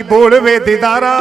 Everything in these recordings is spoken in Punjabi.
ਬੋਲ ਵੇ ਦੀਦਾਰਾ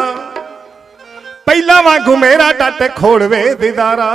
ਪਹਿਲਾਂ ਵਾਂਗੂ ਮੇਰਾ ਡੱਟ ਖੋਲ ਵੇ ਦੀਦਾਰਾ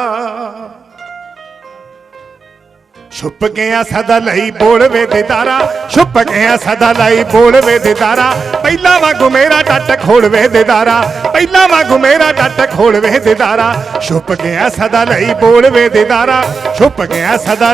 ਛੁਪ ਗਿਆ ਸਦਾ ਲਈ ਬੋਲ ਵੇ ਦੀਦਾਰਾ ਛੁਪ ਗਿਆ ਸਦਾ ਲਈ ਬੋਲ ਵੇ ਦੀਦਾਰਾ ਪਹਿਲਾਂ ਵਾਂਗੂ ਮੇਰਾ ਡੱਟ ਖੋਲ ਵੇ ਦੀਦਾਰਾ ਪਹਿਲਾਂ ਵਾਂਗੂ ਮੇਰਾ ਡੱਟ ਖੋਲ ਵੇ ਦੀਦਾਰਾ ਛੁਪ ਗਿਆ ਸਦਾ ਲਈ ਬੋਲ ਵੇ ਦੀਦਾਰਾ ਛੁਪ ਗਿਆ ਸਦਾ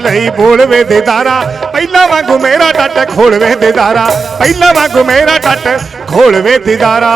ਲਈ ਬੋਲ ਦੀਦਾਰਾ ਪਹਿਲਾਂ ਵਾਂਗੂ ਮੇਰਾ ਟੱਟ ਖੋਲ ਵੇ ਦੀਦਾਰਾ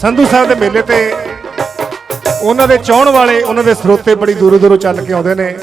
ਸੰਧੂ ਸਾਹਿਬ ਦੇ ਮੇਲੇ ਤੇ ਉਹਨਾਂ ਦੇ ਚਾਹਣ ਵਾਲੇ, ਉਹਨਾਂ ਦੇ ਸਰੋਤੇ ਬੜੀ ਦੂਰੋਂ ਦੂਰੋਂ ਚੱਲ ਕੇ ਆਉਂਦੇ ਨੇ।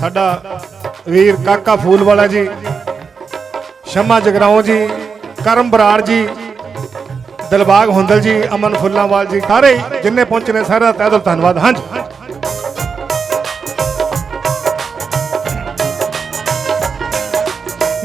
ਸਾਡਾ ਵੀਰ ਕਾਕਾ ਫੂਲ ਵਾਲਾ ਜੀ, ਸ਼ਮਾ ਜਗਰਾਉਂ ਜੀ, ਕਰਮ ਬਰਾੜ ਜੀ ਦਿਲਬਾਗ ਹੁੰਦਲ ਜੀ, ਅਮਨ ਫੁੱਲਾਂਵਾਲ ਜੀ, ਸਾਰੇ ਜਿੰਨੇ ਪਹੁੰਚੇ ਨੇ ਸਾਰਾ ਤਹਿ ਦਿਲ, ਧੰਨਵਾਦ। ਹਾਂਜੀ।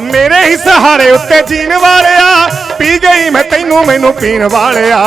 ਮੇਰੇ ਹੀ ਸਹਾਰੇ ਉੱਤੇ ਜੀਣ ਵਾਲਿਆ, ਪੀ ਗਈ ਮੈਂ ਤੈਨੂੰ, ਮੈਨੂੰ ਪੀਣ ਵਾਲਿਆ।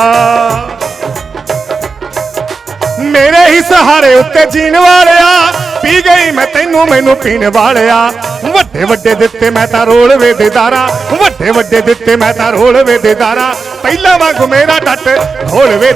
ਮੇਰੇ ਹੀ ਸਹਾਰੇ ਉੱਤੇ ਜੀਣ ਵਾਲਿਆ, ਪੀ ਗਈ ਮੈਂ ਤੈਨੂੰ, ਮੈਨੂੰ ਪੀਣ ਵਾਲਿਆ। ਵੱਡੇ ਵੱਡੇ ਦਿੱਤੇ ਮੈਂ ਤਾਂ ਰੋਲ ਵੇ ਦੇਦਾਰਾ ਵੱਡੇ ਵੱਡੇ ਦਿੱਤੇ ਮੈਂ ਤਾਂ ਰੋਲ ਵੇ ਦੇਦਾਰਾ ਪਹਿਲਾਂ ਵਾਂਗੂ ਮੇਰਾ ਡੱਟ ਖੋਲ ਵੇ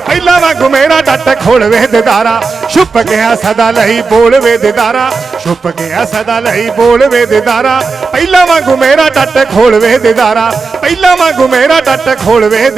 ਪਹਿਲਾਂ ਵਾਂਗੂ ਮੇਰਾ ਡੱਟ ਖੋਲ ਵੇ ਦੇਦਾਰਾ ਛੁਪ ਗਿਆ ਸਦਾ ਲਈ ਬੋਲਵੇ ਦੇਦਾਰਾ ਛੁਪ ਗਿਆ ਸਦਾ ਲਈ ਬੋਲਵੇ ਦੇਦਾਰਾ ਪਹਿਲਾਂ ਵਾਂਗੂ ਮੇਰਾ ਡੱਟ ਖੋਲਵੇ ਦੇਦਾਰਾ ਪਹਿਲਾਂ ਵਾਂਗੂ ਮੇਰਾ ਡੱਟ ਖੋਲ ਵੇ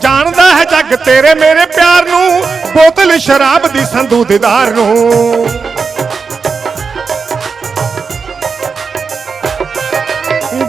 ਜਾਣਦਾ ਹੈ ਜੱਗ ਤੇਰੇ ਮੇਰੇ ਪਿਆਰ ਨੂੰ, ਬੋਤਲ ਸ਼ਰਾਬ ਦੀ ਸੰਧੂ ਦੀਦਾਰ ਨੂੰ।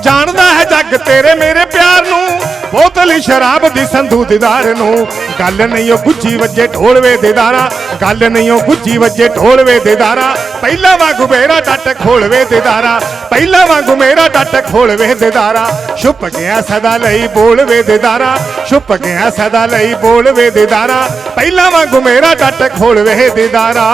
ਜਾਣਦਾ ਹੈ ਜੱਗ ਤੇਰੇ ਮੇਰੇ ਪਿਆਰ ਨੂੰ, ਬੋਤਲ ਸ਼ਰਾਬ ਦੀ ਸੰਧੂ ਦੀਦਾਰ ਨੂੰ। ਗੱਲ ਨਹੀਂ ਉਹ ਗੁੱਜੀ ਵੱਜੇ ਢੋਲਵੇ ਦੇਦਾਰਾ ਗੱਲ ਨਹੀਂ ਉਹ ਗੁੱਜੀ ਵੱਜੇ ਢੋਲਵੇ ਦੇਦਾਰਾ ਪਹਿਲਾਂ ਵਾਂਗੂ ਮੇਰਾ ਡੱਟ ਖੋਲਵੇ ਦੇਦਾਰਾ ਪਹਿਲਾਂ ਵਾਂਗੂ ਮੇਰਾ ਡੱਟ ਖੋਲਵੇ ਦੇਦਾਰਾ ਛੁਪ ਗਿਆ ਸਦਾ ਲਈ ਬੋਲਵੇ ਦੇਦਾਰਾ ਛੁਪ ਗਿਆ ਸਦਾ ਲਈ ਬੋਲਵੇ ਦੇਦਾਰਾ ਪਹਿਲਾਂ ਵਾਂਗੂ ਮੇਰਾ ਡੱਟ ਖੋਲਵੇ ਦੇਦਾਰਾ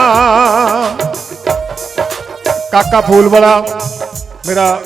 ਕਾਕਾ ਫੂਲ ਵਾਲਾ ਮੇਰਾ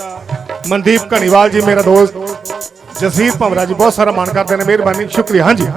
ਮਨਦੀਪ ਘਣੀਵਾਲ ਜੀ, ਮੇਰਾ ਦੋਸਤ ਜਸੀਰ ਭਮਰਾ ਜੀ, ਬਹੁਤ ਸਾਰਾ ਮਾਣ ਕਰਦੇ ਨੇ, ਮਿਹਰਬਾਨੀ, ਸ਼ੁਕਰੀਆ। ਹਾਂਜੀ।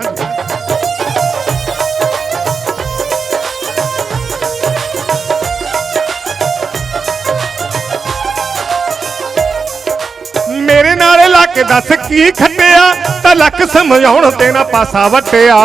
ਕੇ ਦੱਸ ਕੀ ਖੱਟਿਆ? ਤਾਂ ਲੱਕ ਸਮਝਾਉਣ ਤੇ ਨਾ ਪਾਸਾ ਵਟਿਆ।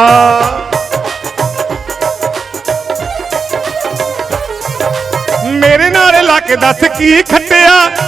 ਮੇਰੇ ਨਾਲ ਲੱਕ ਦੱਸ ਕੀ ਖੱਟਿਆ?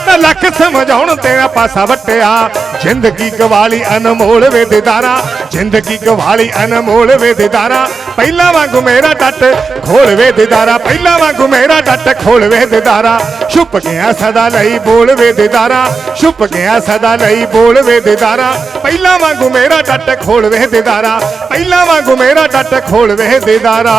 ਤਾਂ ਲੱਖ ਸਮਝਾਉਣ ਤੇਰਾ ਪਾਸਾ ਵਟਿਆ। ਜ਼ਿੰਦਗੀ ਗਵਾਲੀ ਅਨਮੋਲ ਵੇ ਦੇਦਾਰਾ ਜ਼ਿੰਦਗੀ ਗਵਾਲੀ ਅਨਮੋਲ ਵੇ ਦੇਦਾਰਾ ਪਹਿਲਾਂ ਵਾਂਗੂ ਮੇਰਾ ਡੱਟ ਖੋਲ ਵੇ ਦੇਦਾਰਾ ਪਹਿਲਾਂ ਵਾਂਗੂ ਮੇਰਾ ਡੱਟ ਖੋਲ ਵੇ ਦੇਦਾਰਾ ਛੁਪ ਗਿਆ ਸਦਾ ਲਈ ਬੋਲ ਵੇ ਦੇਦਾਰਾ ਛੁਪ ਗਿਆ ਸਦਾ ਲਈ ਬੋਲ ਵੇ ਦੇਦਾਰਾ ਪਹਿਲਾਂ ਵਾਂਗੂ ਮੇਰਾ ਟੱਟ ਖੋਲ ਵੇ ਦੇਦਾਰਾ ਪਹਿਲਾਂ ਵਾਂਗੂ ਮੇਰਾ ਟੱਟ ਖੋਲ ਵੇ ਦੇਦਾਰਾ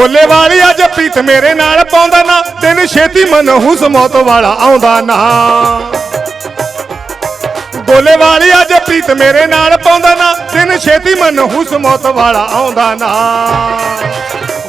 ਗੋਲੇ ਵਾਲੀ ਅੱਜ ਪ੍ਰੀਤ ਮੇਰੇ ਨਾਲ ਪਾਉਂਦਾ ਨਾ, ਦਿਨ ਛੇਤੀ ਮਨਹੂਸ ਮੌਤ ਵਾਲਾ ਆਉਂਦਾ ਨਾ। ਗੋਲੇ ਵਾਲੀ ਅੱਜ ਪ੍ਰੀਤ ਮੇਰੇ ਨਾਲ ਪਾਉਂਦਾ ਨਾ, ਦਿਨ ਛੇਤੀ ਮਨਹੂਸ ਮੌਤ ਵਾਲਾ ਆਉਂਦਾ ਨਾ।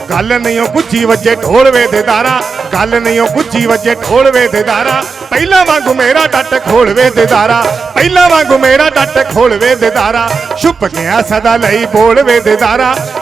ਗੱਲ ਨਹੀਂ ਉਹ ਗੁੱਜੀ ਵੱਜੇ ਢੋਲਵੇ ਵੇ ਦੇਦਾਰਾ ਗੱਲ ਨਹੀਂ ਉਹ ਗੁੱਜੀ ਵੱਜੇ ਢੋਲਵੇ ਦੇ ਦਾਰਾ ਪਹਿਲਾਂ ਵਾਂਗੂ ਮੇਰਾ ਡੱਟ ਖੋਲ ਵੇ ਦੇਦਾਰਾ, ਪਹਿਲਾਂ ਵਾਂਗੂ ਮੇਰਾ ਡੱਟ ਖੋਲ ਵੇ ਦੇਦਾਰਾ। ਛੁਪ ਗਿਆ ਸਦਾ ਲਈ ਬੋਲ ਵੇ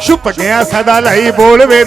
ਛੁਪ ਗਿਆ ਸਦਾ ਲਈ ਬੋਲ ਵੇ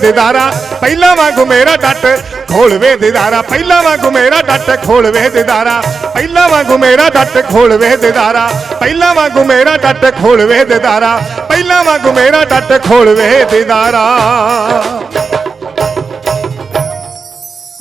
ਪਹਿਲਾਂ ਵਾਂਗੂ ਮੇਰਾ ਡੱਟ ਖੋਲ ਵੇ ਪਹਿਲਾਂ ਵਾਂਗੂ ਮੇਰਾ ਡੱਟ ਖੋਲ ਵੇ ਪਹਿਲਾਂ ਵਾਂਗੂ ਮੇਰਾ ਡੱਟ ਖੋਲ ਵੇ ਦੇਦਾਰਾ, ਪਹਿਲਾਂ ਵਾਂਗੂ ਮੇਰਾ ਡੱਟ ਖੋਲ ਵੇ ਪਹਿਲਾਂ ਵਾਂਗੂ ਮੇਰਾ ਡੱਟ ਖੋਲ ਵੇ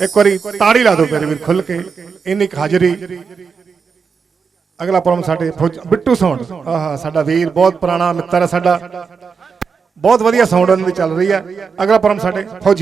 ਇੱਕ ਵਾਰੀ ਤਾੜੀ ਲਾ ਦਿਓ ਮੇਰੇ ਵੀਰ ਖੁੱਲ ਕੇ। ਇੰਨੀ ਕੁ ਹਾਜ਼ਰੀ। ਅਗਲਾ ਪ੍ਰੋਗਰਾਮ ਸਾਡੇ ਫੌਜ- ਬਿੱਟੂ ਸਾਊਂਡ ਆਹਾ, ਸਾਡਾ ਵੀਰ ਬਹੁਤ ਪੁਰਾਣਾ ਮਿੱਤਰ ਹੈ ਸਾਡਾ। ਬਹੁਤ ਵਧੀਆ ਸਾਊਂਡ ਉਹਨਾਂ ਦੀ ਚੱਲ ਰਹੀ ਹੈ। ਅਗਲਾ ਪ੍ਰੋਗਰਾਮ ਸਾਡੇ ਫੌਜੀ